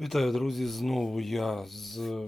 Вітаю, друзі! Знову я з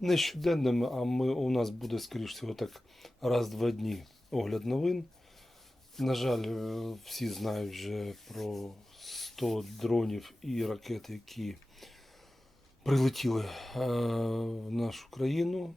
не щоденними, а ми, у нас буде, скоріш всього, так раз-два дні огляд новин. На жаль, е, всі знають вже про 100 дронів і ракет, які прилетіли е, в нашу країну.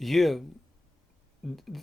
Є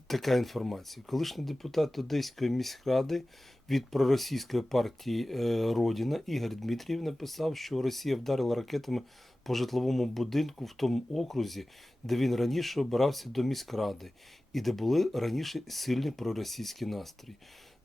така інформація. Колишній депутат Одеської міськради від проросійської партії е, Родіна Ігор Дмитрієв написав, що Росія вдарила ракетами по житловому будинку в тому окрузі, де він раніше обирався до міськради, і де були раніше сильні проросійські настрої.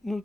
Ну,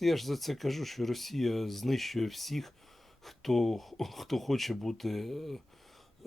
я ж за це кажу, що Росія знищує всіх, хто, хто хоче бути е,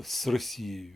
з Росією.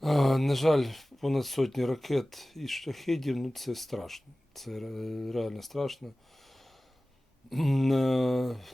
На жаль, понад сотні ракет і шахедів, ну це страшно. Це реально страшно. Е,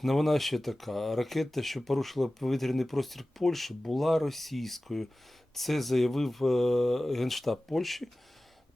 Новина ще така. Ракета, що порушила повітряний простір Польщі, була російською. Це заявив е, Генштаб Польщі.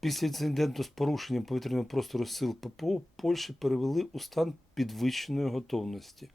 Після інциденту з порушенням повітряного простору сил ППО Польщі перевели у стан підвищеної готовності.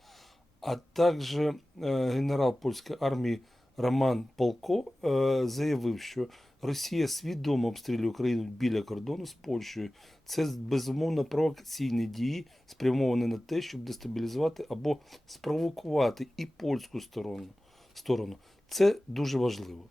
А також е, генерал польської армії Роман Полко е, заявив, що Росія свідомо обстрілює Україну біля кордону з Польщею. Це безумовно провокаційні дії, спрямовані на те, щоб дестабілізувати або спровокувати і польську сторону. Це дуже важливо.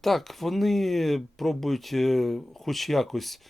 Так, вони пробують е, хоч якось,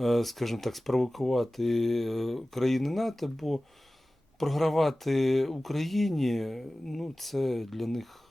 е, скажімо так, спровокувати країни НАТО, бо програвати Україні, ну, це для них,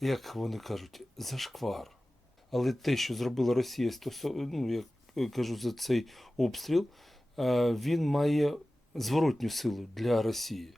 як вони кажуть, зашквар. Але те, що зробила Росія, ну, я кажу, за цей обстріл, е, він має зворотню силу для Росії.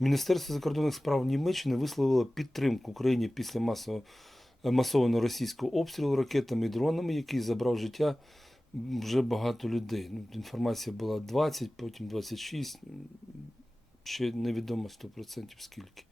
Міністерство закордонних справ Німеччини висловило підтримку Україні після масового масованого російського обстрілу ракетами і дронами, який забрав життя вже багато людей. Ну, інформація була 20, потім 26, ще невідомо 100% скільки.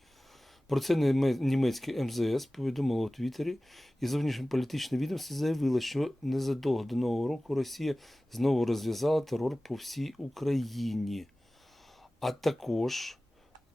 Про це німецьке МЗС повідомило у Твіттері, і зовнішньополітичне відомство заявило, що незадовго до Нового року Росія знову розв'язала терор по всій Україні. А також,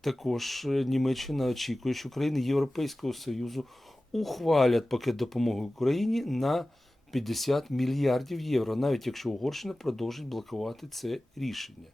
також е, Німеччина очікує, що країни Європейського Союзу ухвалять пакет допомоги Україні на 50 мільярдів євро, навіть якщо Угорщина продовжить блокувати це рішення.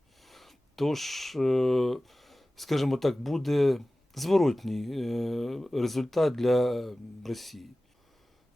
Тож, е, скажімо так, буде зворотній е, результат для Росії.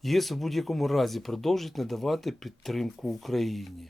ЄС у будь-якому разі продовжить надавати підтримку Україні.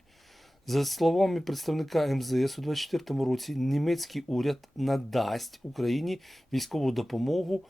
За словами представника МЗС, у 2024 році німецький уряд надасть Україні військову допомогу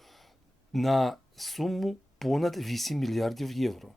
на суму понад 8 мільярдів євро.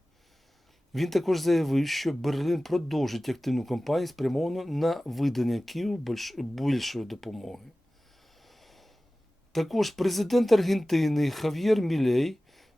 Він також заявив, що Берлин продовжить активну кампанію, спрямовану на видання Києву більш- більшої допомоги. Також президент Аргентини Хав'єр Мілей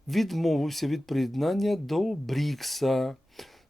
відмовився від приєднання до Брікса,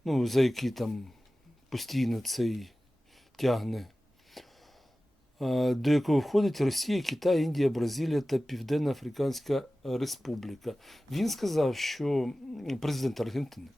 ну, за який там постійно цей тягне, до якого входить Росія, Китай, Індія, Бразилія та Південна Африканська Республіка. Він сказав, що президент Аргентини,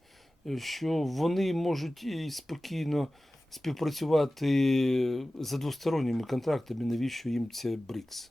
що вони можуть і спокійно співпрацювати за двосторонніми контрактами, навіщо їм це БРІКС.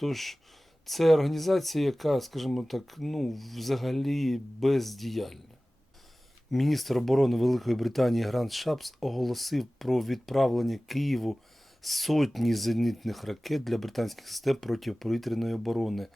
Тож це організація, яка, скажімо так, ну, взагалі бездіяльна. Міністр оборони Великої Британії Грант Шапс оголосив про відправлення Києву сотні зенітних ракет для британських систем протиповітряної оборони.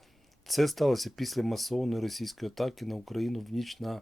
Це сталося після масованої російської атаки на Україну в ніч на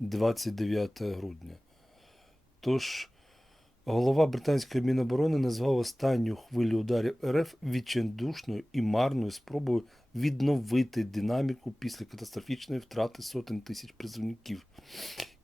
29 грудня. Тож голова британської Міноборони назвав останню хвилю ударів РФ відчайдушною і марною спробою відновити динаміку після катастрофічної втрати сотень тисяч призовників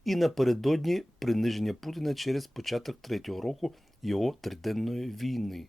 і напередодні приниження Путіна через початок третього року його триденної війни.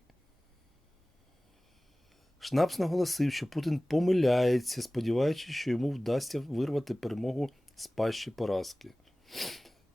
Шнапс наголосив, що Путін помиляється, сподіваючись, що йому вдасться вирвати перемогу з пащі поразки.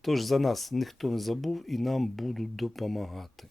Тож за нас ніхто не забув і нам будуть допомагати.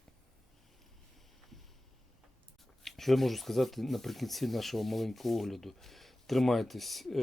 Що я можу сказати наприкінці нашого маленького огляду? Тримайтесь, е,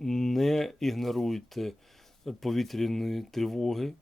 не ігноруйте повітряні тривоги.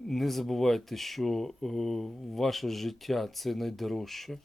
Не забувайте, що е, ваше життя це найдорожче.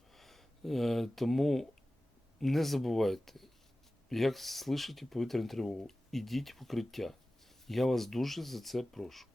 Е, Тому не забувайте, як слышите повітряну тривогу, ідіть в укриття. Я вас дуже за це прошу.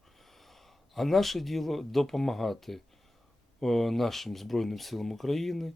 А наше діло допомагати е, нашим Збройним силам України,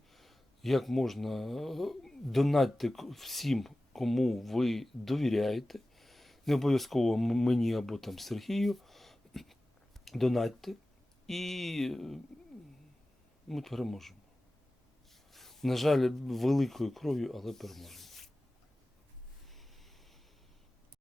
як можна е, донатьте к- всім, кому ви довіряєте, не обов'язково мені або там Сергію, донатьте, і е, ми переможемо. На жаль, великою кров'ю, але переможемо.